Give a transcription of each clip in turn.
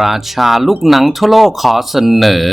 ราชาลูกหนังทั่วโลกขอเสนอ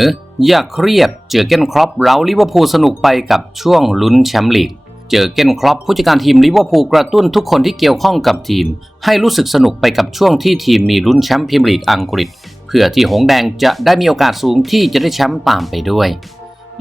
อย่าเครียดเจอเก้นครอปเราลิเวอร์พูลสนุกไปกับช่วงลุ้นแชมป์ลีกเจอเก้นครอปผู้จัดการทีมลิเวอร์พูลกระตุ้นทุกคนที่เกี่ยวข้องกับทีม ให้รู้สึกสนุกไปกับช่วงที่ทีมมีลุ้นแชมป์พรีเมียร์ลีกอังกฤษ เพื่อที่หงแดงจะได้มีโอกาสสูงที่จะได้แชมป์ตามไปด้วย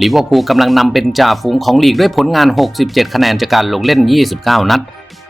ลิเวอร์พูลกำลังนำเป็นจ่าฝูงของลีกด้วยผลงาน 67 คะแนนจากการลงเล่น 29 นัด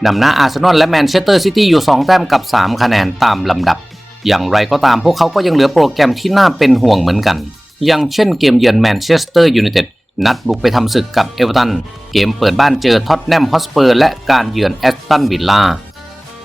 นำหน้าอาร์เซนอลและแมนเชสเตอร์ซิตี้อยู่ 2 แต้มกับ 3 คะแนนตามลำดับ อย่างไรก็ตามพวกเขาก็ยังเหลือโปรแกรมที่น่าเป็นห่วงเหมือนกัน อย่างเช่นเกมเยือนแมนเชสเตอร์ยูไนเต็ดนัดบุกไปทำศึกกับเอเวอร์ตัน เกมเปิดบ้านเจอท็อตแนมฮอสเปอร์และการเยือนแอสตันวิลล่า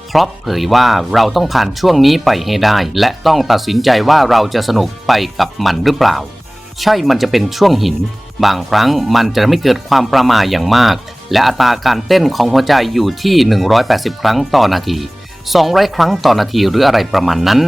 ครอปเผยว่าเราต้องผ่านช่วงนี้ไปให้ได้ และต้องตัดสินใจว่าเราจะสนุกไปกับมันหรือเปล่า ใช่มันจะเป็นช่วงหิน บางครั้งมันจะไม่เกิดความประมาอย่างมาก และอัตราการเต้นของหัวใจอยู่ที่ 180 ครั้งต่อนาที 200 ครั้งต่อนาทีหรืออะไรประมาณนั้น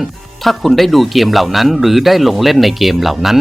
ถ้าคุณได้ดูเกมเหล่านั้น หรือได้ลงเล่นในเกมเหล่านั้น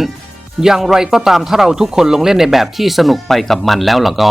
อย่างไรก็ตามถ้าเราทุกคนลงเล่นในแบบที่สนุกไปกับมันแล้วล่ะก็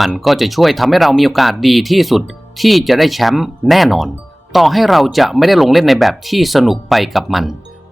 มันก็จะช่วยทำให้เรามีโอกาสดีที่สุดที่จะได้แชมป์แน่นอน ต่อให้เราจะไม่ได้ลงเล่นในแบบที่สนุกไปกับมัน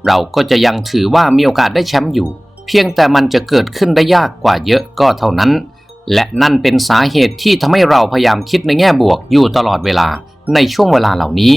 เราก็จะยังถือว่ามีโอกาสได้แชมป์อยู่ เพียงแต่มันจะเกิดขึ้นได้ยากกว่าเยอะก็เท่านั้น และนั่นเป็นสาเหตุที่ทำให้เราพยายามคิดในแง่บวกอยู่ตลอดเวลา ในช่วงเวลาเหล่านี้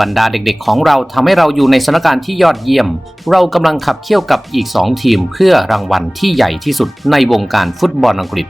บรรดาเด็กๆของเราทำให้เราอยู่ในสถานการณ์ที่ยอดเยี่ยม เรากำลังขับเคี่ยวกับอีก 2 ทีมเพื่อรางวัลที่ใหญ่ที่สุดในวงการฟุตบอลอังกฤษ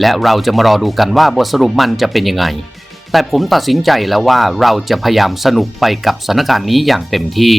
และเราจะมารอดูกันว่าบทสรุปมันจะเป็นยังไง แต่ผมตัดสินใจแล้วว่าเราจะพยายามสนุกไปกับสถานการณ์นี้อย่างเต็มที่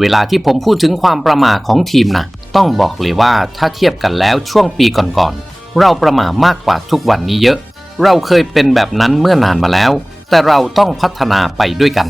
เวลาที่ผมพูดถึงความประมาทของทีมนะต้องบอกเลยว่าถ้าเทียบกันแล้วช่วงปีก่อนๆเราประมาทมากกว่าทุกวันนี้เยอะ เราเคยเป็นแบบนั้นเมื่อนานมาแล้ว แต่เราต้องพัฒนาไปด้วยกัน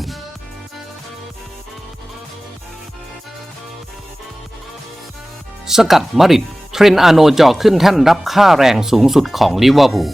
สกัดมาริดเทรนอาโนจอขึ้นแท่นรับค่าแรงสูงสุดของลิเวอร์พูล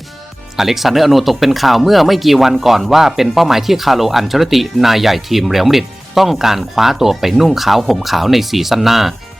อเล็กซานเดอร์อโนตกเป็นข่าวเมื่อไม่กี่วันก่อนว่าเป็นเป้าหมายที่คาร์โลอันเชลตินายใหญ่ทีมเรอัลมาดริดต้องการคว้าตัวไปนุ่งขาวห่มขาวในซีซั่นหน้า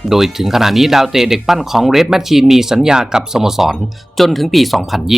โดยถึงขณะนี้ดาวเตะเด็กปั้นของเรดแมชชีนมีสัญญากับสโมสร จนถึงปี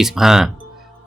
2025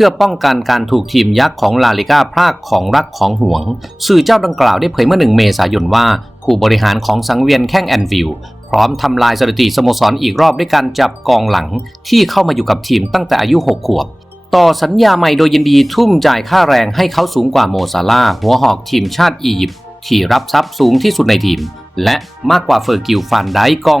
พื่อป้องกันการถูกทีมยักษ์ของลาลิก้าพรากของรักของห่วง สื่อเจ้าดังกล่าวได้เผยเมื่อหนึ่งเมษายนว่า ผู้บริหารของสังเวียนแข้งแอนฟิลพร้อมทำลายสถิติสโมสรอีกรอบด้วยการจับกองหลังที่เข้ามาอยู่กับทีมตั้งแต่อายุ 6 ขวบ ต่อสัญญาใหม่โดยยินดีทุ่มจ่ายค่าแรงให้เขาสูงกว่าโมซาลาหัวหอกทีมชาติอียิปต์ที่รับทรัพย์สูงที่สุดในทีม และมากกว่าเฟอร์กิลฟันไดกอง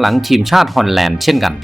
หลังทีมชาติฮอลแลนด์เช่นกัน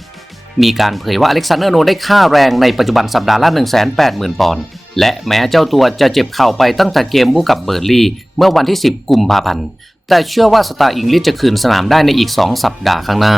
มีการเผยว่าอเล็กซานเดอร์โนได้ค่าแรงในปัจจุบันสัปดาห์ละ 180,000 ปอนด์ และแม้เจ้าตัวจะเจ็บเข่าไปตั้งแต่เกมบุกกับเบอร์ลี่ เมื่อวันที่ 10 กุมภาพันธ์ แต่เชื่อว่าสตาร์อิงลิชจะคืนสนามได้ในอีก 2 สัปดาห์ข้างหน้า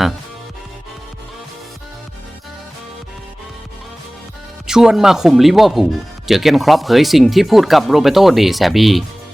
ชวนมาคุมลิเวอร์พูล เจอเกนครอปเผยสิ่งที่พูดกับโรเบโตเดแซบี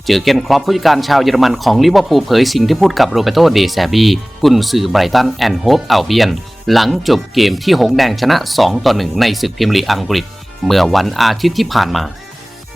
เจอเกนครอปผู้จัดการชาวเยอรมันของลิเวอร์พูลเผยสิ่งที่พูดกับโรเบโตเดแซบีกุนซือไบรตันแอนด์โฮปอัลเบียน หลังจบเกมที่หงแดงชนะ 2 ต่อ 1 ในศึกพรีเมียร์ลีกอังกฤษ เมื่อวันอาทิตย์ที่ผ่านมา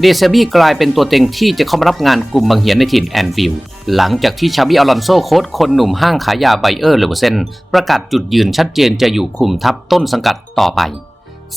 เดซบี้กลายเป็นตัวเต็งที่จะเข้ารับงานกลุ่มบางเหียนในถิ่นแอนฟิลด์หลังจากที่ชาบิอลอนโซโค้ชคนหนุ่มห้างขายยาไบเออร์เลเวอร์เซนประกาศจุดยืนชัดเจนจะอยู่คุมทัพต้นสังกัดต่อไป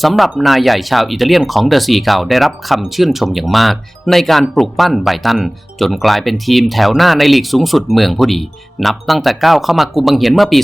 สำหรับนายใหญ่ชาวอิตาเลียนของเดอะซีเก่าได้รับคำชื่นชมอย่างมาก ในการปลุกปั้นไบตัน จนกลายเป็นทีมแถวหน้าในลีกสูงสุดเมืองผู้ดี นับตั้งแต่ก้าวเข้ามากุมบังเหียนเมื่อปี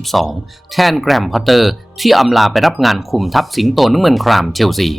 2022 แทนแกรมพอตเตอร์ ที่อำลาไปรับงานคุมทัพสิงโตน้ำเงินครามเชลซี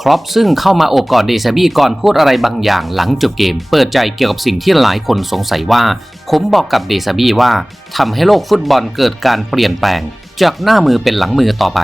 ครอปซึ่งเข้ามาโอบกอดเดซบี้ก่อนพูดอะไรบางอย่างหลังจบเกม เปิดใจเกี่ยวกับสิ่งที่หลายคนสงสัยว่า ผมบอกกับเดซบี้ว่าทำให้โลกฟุตบอลเกิดการเปลี่ยนแปลง จากหน้ามือเป็นหลังมือต่อไป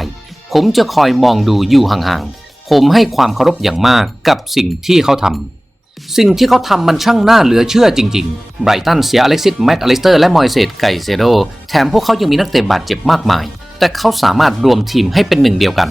ผมจะคอยมองดูอยู่ห่างๆ ผมให้ความเคารพอย่างมากกับสิ่งที่เขาทำ สิ่งที่เขาทำมันช่างน่าเหลือเชื่อจริงๆ ไบรตันเสียอเล็กซิสแม็กอลิสเตอร์และมอยเซตไกเซโด แถมพวกเขายังมีนักเตะบาดเจ็บมากมาย แต่เขาสามารถรวมทีมให้เป็นหนึ่งเดียวกัน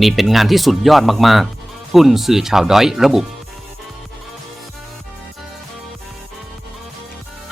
นี่เป็นงานที่สุดยอดมากๆ กุนสื่อชาวดอยระบุ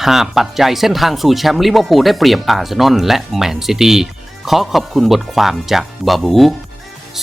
หาปัจจัยเส้นทางสู่แชมป์ลิเวอร์พูลได้เปรียบอาร์เซนอลและแมนซิตี้ ขอขอบคุณบทความจากบาบู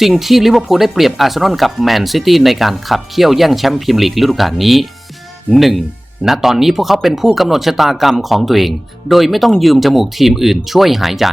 สิ่งที่ลิเวอร์พูลได้เปรียบอาร์เซนอลกับแมนซิตี้ในการขับเคี่ยวแย่งแชมป์พรีเมียร์ลีกฤดูกาลนี้ 1. ณตอนนี้พวกเขาเป็นผู้กำหนดชะตากรรมของตัวเอง โดยไม่ต้องยืมจมูกทีมอื่นช่วยหายใจ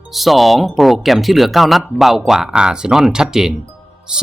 2. โปรแกรมที่เหลือ 9 นัดเบากว่าอาร์เซนอลชัดเจน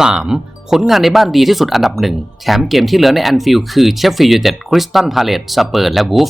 3. ผลงานในบ้านดีที่สุดอันดับหนึ่งแถมเกมที่เหลือในแอนฟิลด์คือเชฟฟิลด์ยูไนเต็ดคริสตันพาเลตสเปอร์และวูฟ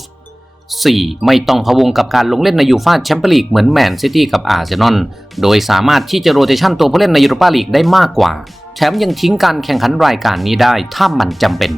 4. ไม่ต้องพะวงกับการลงเล่นในยูฟาแชมเปี้ยนลีกเหมือนแมนซิตี้กับอาร์เซนอล โดยสามารถที่จะโรเตชันตัวผู้เล่นในยูโรปาลีกได้มากกว่า แถมยังทิ้งการแข่งขันรายการนี้ได้ถ้ามันจำเป็น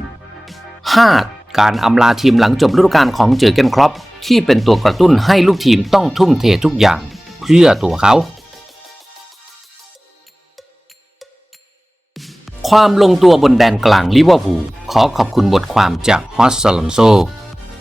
5. การอำลาทีมหลังจบฤดูกาลของเจอเกนครอปที่เป็นตัวกระตุ้นให้ลูกทีมต้องทุ่มเททุกอย่าง เพื่อตัวเขา ความลงตัวบนแดนกลางลิเวอร์พูลขอขอบคุณบทความจากฮอสซลอนโซ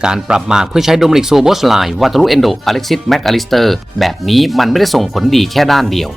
การปรับมาเพื่อใช้โดมินิกโซโบสไลน์วัตรุเอนโดอเล็กซิสแม็กอลิสเตอร์แบบนี้มันไม่ได้ส่งผลดีแค่ด้านเดียว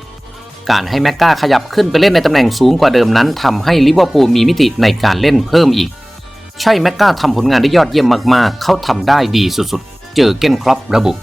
การให้แม็กกาขยับขึ้นไปเล่นในตำแหน่งสูงกว่าเดิมนั้นทำให้ลิเวอร์พูลมีมิติในการเล่นเพิ่มอีก ใช่แม็กกาทำผลงานได้ยอดเยี่ยมมากๆ เขาทำได้ดีสุดๆ เจอเก้นครอประบุ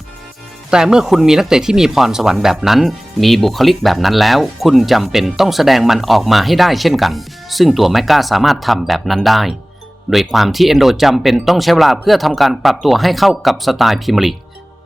แต่เมื่อคุณมีนักเตะที่มีพรสวรรค์แบบนั้น มีบุคลิกแบบนั้นแล้ว คุณจำเป็นต้องแสดงมันออกมาให้ได้เช่นกัน ซึ่งตัวแม็กกาสามารถทำแบบนั้นได้ โดยความที่เอนโดจำเป็นต้องใช้เวลาเพื่อทำการปรับตัวให้เข้ากับสไตล์พรีเมียร์ลีก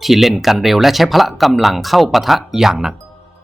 ที่เล่นกันเร็วและใช้พละกำลังเข้าปะทะอย่างหนัก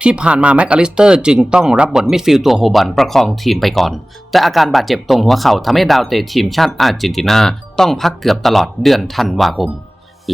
ที่ผ่านมาแม็กอลิสเตอร์จึงต้องรับบทมิดฟิลด์ตัวโฮบอลประคองทีมไปก่อน แต่อาการบาดเจ็บตรงหัวเข่าทำให้ดาวเตะทีมชาติอาร์เจนตินาต้องพักเกือบตลอดเดือนธันวาคม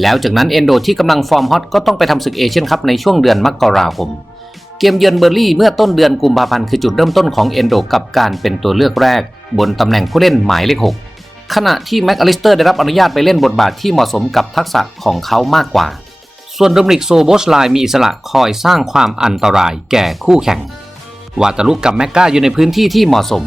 แล้วจากนั้นเอนโดที่กำลังฟอร์มฮอตก็ต้องไปทำศึกเอเชียนคัพในช่วงเดือนมกราคมเกมเยือนเบอร์ลี่เมื่อต้นเดือนกุมภาพันธ์คือจุดเริ่มต้นของเอนโดกับการเป็นตัวเลือกแรก บนตำแหน่งผู้เล่นหมายเลข6 ขณะที่แม็กอลิสเตอร์ได้รับอนุญาตไปเล่นบทบาทที่เหมาะสมกับทักษะของเขามากกว่า ส่วนโดมินิกโซโบสไลมีอิสระคอยสร้างความอันตรายแก่คู่แข่ง วาตาลุกกับแม็กกาอยู่ในพื้นที่ที่เหมาะสม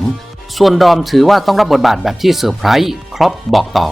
ส่วนดอมถือว่าต้องรับบทบาทแบบที่เซอร์ไพรส์ครอปบอกต่อ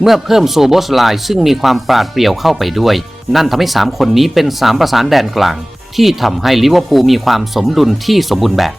เมื่อเพิ่มโซโบสไลซึ่งมีความปราดเปรียวเข้าไปด้วย นั่นทำให้ 3 คนนี้เป็น 3 ประสานแดนกลาง ที่ทำให้ลิเวอร์พูลมีความสมดุลที่สมบูรณ์แบบ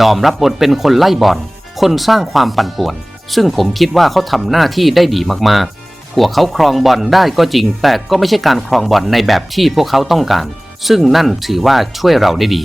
ดอมรับบทเป็นคนไล่บอลคนสร้างความปั่นป่วน ซึ่งผมคิดว่าเขาทำหน้าที่ได้ดีมากๆ พวกเขาครองบอลได้ก็จริง แต่ก็ไม่ใช่การครองบอลในแบบที่พวกเขาต้องการ ซึ่งนั่นถือว่าช่วยเราได้ดี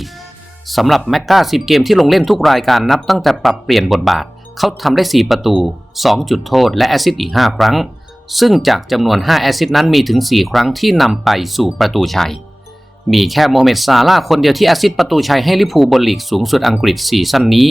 สำหรับแมกกา10 เกมที่ลงเล่นทุกรายการนับตั้งแต่ปรับเปลี่ยนบทบาท เขาทำได้ 4 ประตู 2 จุดโทษ และแอซิสอีก 5 ครั้ง ซึ่งจากจำนวน 5 แอซิสนั้นมีถึง 4 ครั้งที่นำไปสู่ประตูชัย มีแค่โมเมดซาลาคนเดียวที่แอซิสประตูชัยให้ลิพูบนลีกสูงสุดอังกฤษซีซั่นนี้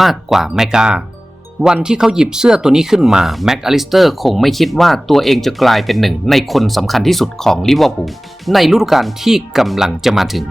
มากกว่าแมกกา วันที่เขาหยิบเสื้อตัวนี้ขึ้นมาแม็กอลิสเตอร์คงไม่คิดว่าตัวเองจะกลายเป็นหนึ่งในคนสำคัญที่สุดของลิเวอร์พูลในฤดูกาลที่กำลังจะมาถึง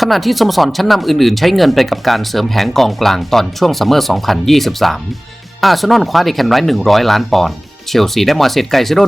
ขณะที่สโมสรชั้นนำอื่นๆ ใช้เงินไปกับการเสริมแผงกองกลางตอนช่วงซัมเมอร์ 2023 อาร์เซนอลคว้าเดแคนไรท์100 ล้านปอนด์เชลซีได้มอเซตไกเซโร่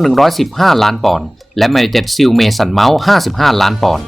115 ล้านปอนด์และแมนยูเต็ดซิลเมสันเมาส์55 ล้านปอนด์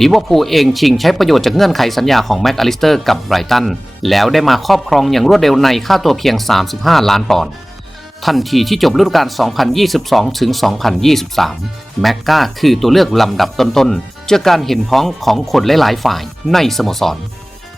ลิเวอร์พูลเองชิงใช้ประโยชน์จากเงื่อนไขสัญญาของแม็กอลิสเตอร์กับไบรตัน แล้วได้มาครอบครองอย่างรวดเร็วในค่าตัวเพียง 35 ล้านปอนด์ทันทีที่จบฤดูกาล 2022 ถึง 2023 แม็กกาคือตัวเลือกลำดับต้นๆเจอการเห็นพ้องของคนหลายๆฝ่ายในสโมสร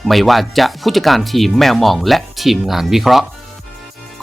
ไม่ว่าจะผู้จัดการทีมแมวมองและทีมงานวิเคราะห์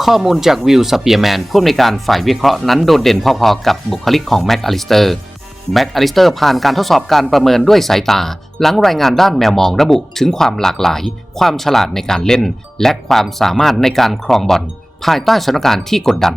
ข้อมูลจากวิลสเปียร์แมนผู้อำนวยการฝ่ายวิเคราะห์นั้นโดดเด่นพอๆกับบุคลิกของแม็กอลิสเตอร์ แม็กอลิสเตอร์ผ่านการทดสอบการประเมินด้วยสายตา หลังรายงานด้านแมวมองระบุถึงความหลากหลาย ความฉลาดในการเล่น และความสามารถในการครองบอลภายใต้สถานการณ์ที่กดดัน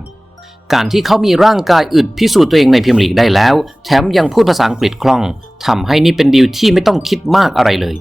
การที่เขามีร่างกายอึดพิสูจน์ตัวเองในพรีเมียร์ลีกได้แล้ว แถมยังพูดภาษาอังกฤษคล่องทำให้นี่เป็นดีลที่ไม่ต้องคิดมากอะไรเลย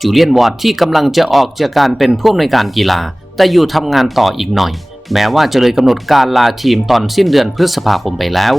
จูเลียนวอร์ดที่กำลังจะออกจากการเป็นผู้อำนวยการกีฬา แต่อยู่ทำงานต่ออีกหน่อย แม้ว่าจะเลยกำหนดการลาทีมตอนสิ้นเดือนพฤษภาคมไปแล้ว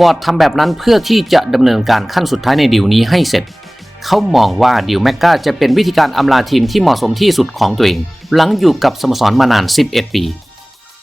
วอร์ดทำแบบนั้นเพื่อที่จะดำเนินการขั้นสุดท้ายในดีลนี้ให้เสร็จ เขามองว่าดิวแมกกาจะเป็นวิธีการอำลาทีมที่เหมาะสมที่สุดของตัวเอง หลังอยู่กับสโมสรมานาน 11 ปี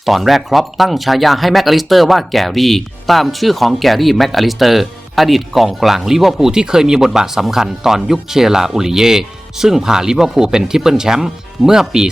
ตอนแรกครอปตั้งฉายาให้แม็กอลิสเตอร์ว่าแกรี่ตามชื่อของแกรี่แม็กอลิสเตอร์อดีตกองกลางลิเวอร์พูลที่เคยมีบทบาทสำคัญตอนยุคเชลาอุลิเย่ซึ่งพาลิเวอร์พูลเป็นทิปเปิลแชมป์เมื่อปี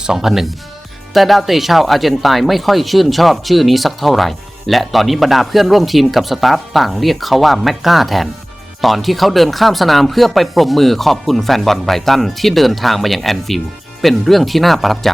2001 แต่ดาวเตะชาวอาร์เจนไตน์ไม่ค่อยชื่นชอบชื่อนี้สักเท่าไหร่ และตอนนี้บรรดาเพื่อนร่วมทีมกับสตาฟต่างเรียกเขาว่าแม็กกาแทน ตอนที่เขาเดินข้ามสนามเพื่อไปปรบมือขอบคุณแฟนบอลไบรตันที่เดินทางมาอย่างแอนฟิลด์เป็นเรื่องที่น่าประทับใจ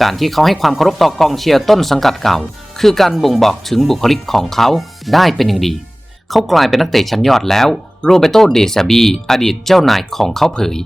การที่เขาให้ความเคารพต่อกองเชียร์ต้นสังกัดเก่า คือการบ่งบอกถึงบุคลิกของเขาได้เป็นอย่างดี เขากลายเป็นนักเตะชั้นยอดแล้วโรเบโตเดซาบีอดีตเจ้านายของเขาเผย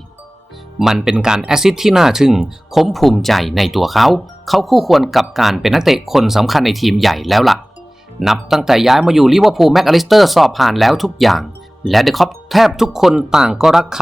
มันเป็นการแอซิสที่น่าทึ่ง ผมภูมิใจในตัวเขา เขาคู่ควรกับการเป็นนักเตะคนสำคัญในทีมใหญ่แล้วล่ะ นับตั้งแต่ย้ายมาอยู่ลิเวอร์พูลแม็กอลิสเตอร์สอบผ่านแล้วทุกอย่าง และเดอะคอปแทบทุกคนต่างก็รักเขา